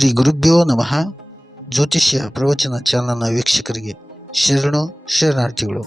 ಶ್ರೀ ಗುರುಭ್ಯೋ ನಮಃ. ಜ್ಯೋತಿಷ್ಯ ಪ್ರವಚನ ಚಾನಲ್ನ ವೀಕ್ಷಕರಿಗೆ ಶರಣು ಶರಣಾರ್ಥಿಗಳು.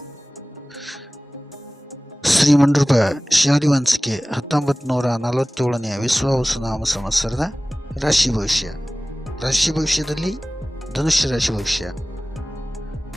ಶ್ರೀ ಮಂಡೂಪ ಶಾರಿವಂಶಕ್ಕೆ ಹತ್ತೊಂಬತ್ತು ನೂರ ನಲವತ್ತೇಳನೆಯ ವಿಶ್ವಾವಸುನಾಮ ಸಂವತ್ಸರದ ರಾಶಿ ಭವಿಷ್ಯ. ರಾಶಿ ಭವಿಷ್ಯದಲ್ಲಿ ಧನುಷ್ಯ ರಾಶಿ ಭವಿಷ್ಯ.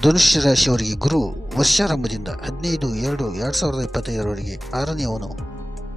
ಧನುಷ್ಯ ರಾಶಿಯವರಿಗೆ ಗುರು ವರ್ಷಾರಂಭದಿಂದ ಹದಿನೈದು ಎರಡು ಎರಡು ಸಾವಿರದ ಇಪ್ಪತ್ತೈದರವರೆಗೆ ಆರನೆಯವನು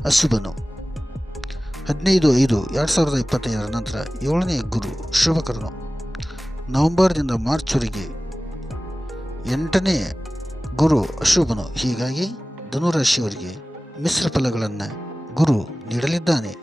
ಅಶುಭನು ಹದಿನೈದು ಐದು ಎರಡು ಸಾವಿರದ ಇಪ್ಪತ್ತೈದರ ನಂತರ ಏಳನೇ ಗುರು ಶುಭಕರನು ನವೆಂಬರ್ನಿಂದ ಮಾರ್ಚ್ವರೆಗೆ ಎಂಟನೇ ಗುರು ಅಶುಭನು. ಹೀಗಾಗಿ ಧನುರಾಶಿಯವರಿಗೆ ಮಿಶ್ರ ಫಲಗಳನ್ನು ಗುರು ನೀಡಲಿದ್ದಾನೆ.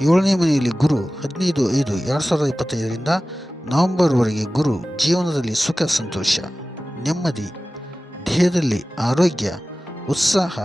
ಏಳನೇ ಮನೆಯಲ್ಲಿ ಗುರು ಹದಿನೈದು ಐದು ಎರಡು ಸಾವಿರದ ಇಪ್ಪತ್ತೈದರಿಂದ ನವೆಂಬರ್ವರೆಗೆ ಗುರು ಜೀವನದಲ್ಲಿ ಸುಖ, ಸಂತೋಷ, ನೆಮ್ಮದಿ, ದೇಹದಲ್ಲಿ ಆರೋಗ್ಯ, ಉತ್ಸಾಹ,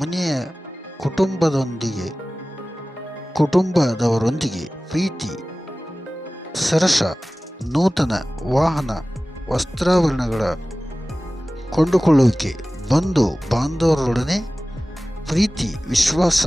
ಮನೆಯ ಕುಟುಂಬದೊಂದಿಗೆ ಕುಟುಂಬದವರೊಂದಿಗೆ ಪ್ರೀತಿ, ಸರಸ, ನೂತನ ವಾಹನ ವಸ್ತ್ರಾಭರಣಗಳ ಕೊಂಡುಕೊಳ್ಳುವಿಕೆ, ಬಂಧು ಬಾಂಧವರೊಡನೆ ಪ್ರೀತಿ, ವಿಶ್ವಾಸ,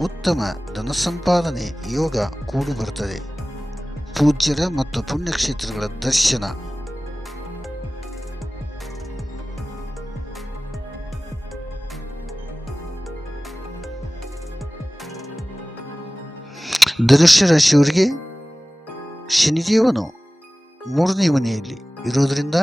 ಉತ್ತಮ ಧನ ಸಂಪಾದನೆ ಯೋಗ ಕೂಡಿ ಬರುತ್ತದೆ ಪೂಜ್ಯರ ಮತ್ತು ಪುಣ್ಯಕ್ಷೇತ್ರಗಳ ದರ್ಶನ. ಧನುಷ್ಯ ರಾಶಿಯವರಿಗೆ ಶನಿದೇವನು ಮೂರನೇ ಮನೆಯಲ್ಲಿ ಇರೋದರಿಂದ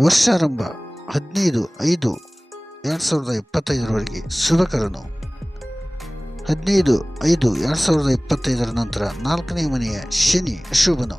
ವರ್ಷಾರಂಭ ಹದಿನೈದು ಐದು ಎರಡು ಸಾವಿರದ ಇಪ್ಪತ್ತೈದರವರೆಗೆ ಶುಭಕರನು. ಹದಿನೈದು ಐದು ಎರಡು ಸಾವಿರದ ಇಪ್ಪತ್ತೈದರ ನಂತರ ನಾಲ್ಕನೇ ಮನೆಯ ಶನಿ ಅಶುಭನು.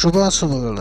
ಶುಭಾಶುಭಗಳ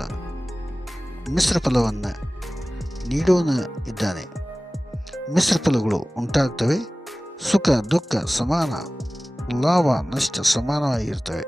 ಮಿಶ್ರ ಫಲವನ್ನು ನೀಡೋನ ಇದ್ದಾನೆ. ಮಿಶ್ರ ಫಲಗಳು ಉಂಟಾಗ್ತವೆ. ಸುಖ, ದುಃಖ, ಸಮಾನ ಲಾಭ, ನಷ್ಟ ಸಮಾನವಾಗಿರ್ತವೆ.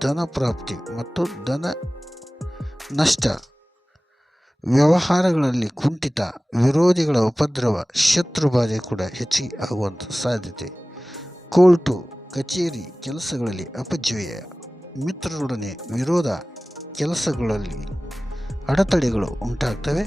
ಧನ ಪ್ರಾಪ್ತಿ ಮತ್ತು ಧನ ನಷ್ಟ. ವ್ಯವಹಾರಗಳಲ್ಲಿ ಕುಂಠಿತ, ವಿರೋಧಿಗಳ ಉಪದ್ರವ, ಶತ್ರು ಬಾಧೆ ಕೂಡ ಹೆಚ್ಚಿಗೆ ಆಗುವಂಥ ಸಾಧ್ಯತೆ. ಕೋರ್ಟು, ಕಚೇರಿ ಕೆಲಸಗಳಲ್ಲಿ ಅಪಜಯ, ಮಿತ್ರರೊಡನೆ ವಿರೋಧ ಕೆಲಸಗಳಲ್ಲಿ ಅಡೆತಡೆಗಳು ಉಂಟಾಗ್ತವೆ.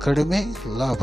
ಕಡಿಮೆ ಲಾಭ.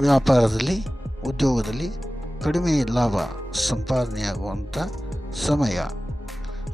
ವ್ಯಾಪಾರದಲ್ಲಿ, ಉದ್ಯೋಗದಲ್ಲಿ ಕಡಿಮೆ ಲಾಭ ಸಂಪಾದನೆಯಾಗುವಂಥ ಸಮಯ.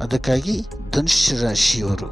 ಅದಕ್ಕಾಗಿ ಧನುಷ್ಯ ರಾಶಿಯವರು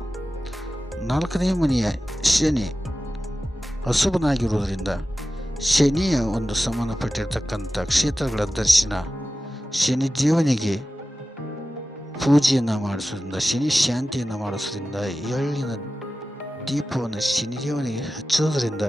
ನಾಲ್ಕನೇ ಮನೆಯ ಶನಿ ಹಸುಬನಾಗಿರುವುದರಿಂದ ಶನಿಯ ಒಂದು ಸಂಬಂಧಪಟ್ಟಿರ್ತಕ್ಕಂಥ ಕ್ಷೇತ್ರಗಳ ದರ್ಶನ ಶನಿ ಜೀವನಿಗೆ ಪೂಜೆಯನ್ನು ಮಾಡಿಸೋದ್ರಿಂದ ಶನಿ ಶಾಂತಿಯನ್ನು ಮಾಡಿಸೋದ್ರಿಂದ ಎಳ್ಳಿನ ದೀಪವನ್ನು ಶನಿ ಜೀವನಿಗೆ ಹಚ್ಚೋದ್ರಿಂದ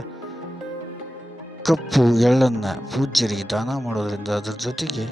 ಕಪ್ಪು ಎಳ್ಳನ್ನು ಪೂಜ್ಯರಿಗೆ ದಾನ ಮಾಡೋದರಿಂದ ಅದರ ಜೊತೆಗೆ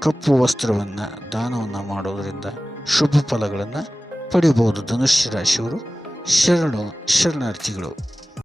ಕಪ್ಪು ವಸ್ತ್ರವನ್ನು ದಾನವನ್ನು ಮಾಡೋದರಿಂದ ಶುಭ ಫಲಗಳನ್ನು ಪಡೆಯಬಹುದು ಧನುಷ್ಯ ರಾಶಿಯವರು ಶರಣು, ಶರಣಾರ್ಥಿಗಳು.